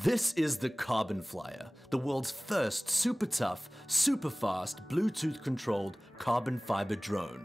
This is the Carbon Flyer, the world's first super tough, super fast, Bluetooth controlled carbon fiber drone.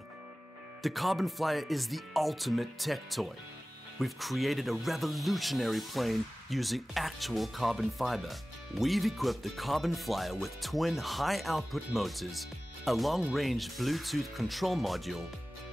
The Carbon Flyer is the ultimate tech toy. We've created a revolutionary plane using actual carbon fiber. We've equipped the Carbon Flyer with twin high output motors, a long range Bluetooth control module,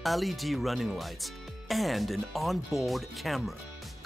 LED running lights, and an onboard camera.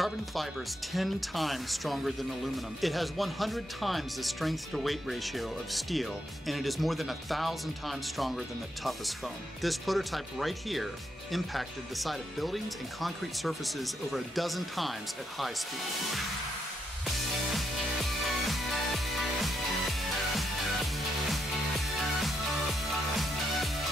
Carbon fiber is 10 times stronger than aluminum. It has 100 times the strength to weight ratio of steel, and it is more than a thousand times stronger than the toughest foam. This prototype right here impacted the side of buildings and concrete surfaces over a dozen times at high speed.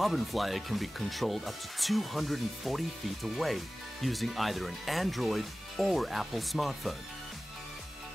Carbon Flyer can be controlled up to 240 feet away using either an Android or Apple smartphone.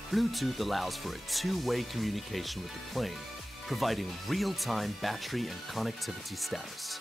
Bluetooth allows for a two-way communication with the plane, providing real-time battery and connectivity status.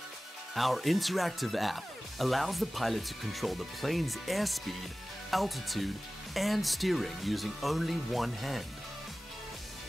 Our interactive app allows the pilot to control the plane's airspeed, altitude, and steering using only one hand.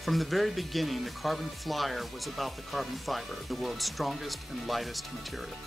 From the very beginning, the Carbon Flyer was about the carbon fiber, the world's strongest and lightest material.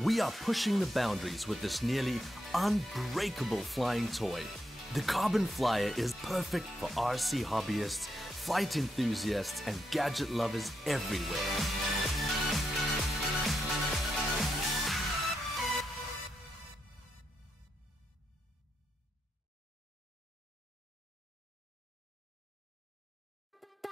We are pushing the boundaries with this nearly unbreakable flying toy. The Carbon Flyer is perfect for RC hobbyists, flight enthusiasts, and gadget lovers everywhere.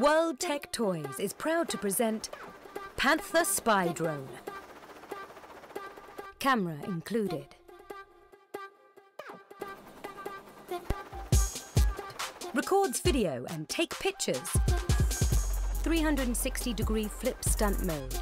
World Tech Toys is proud to present Panther Spy Drone. Camera included. Records video and take pictures. 360 degree flip stunt mode.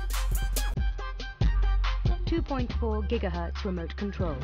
2.4 gigahertz remote control.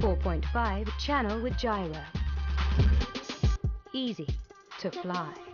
4.5 channel with gyro. Easy to fly.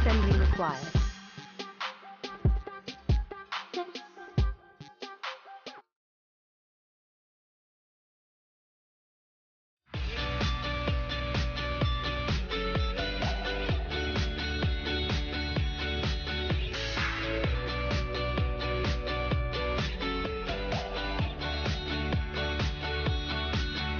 Assembly required.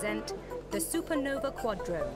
Present the Supernova Quadrone,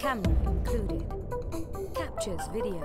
camera included. Captures video.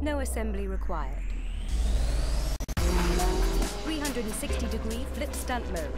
No assembly required. 360 degree flip stunt mode.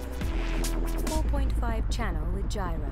4.5 channel with gyro.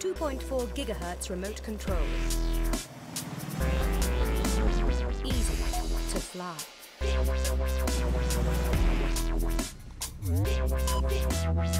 2.4 gigahertz remote control. Easy to fly. Thank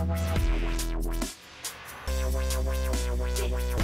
you.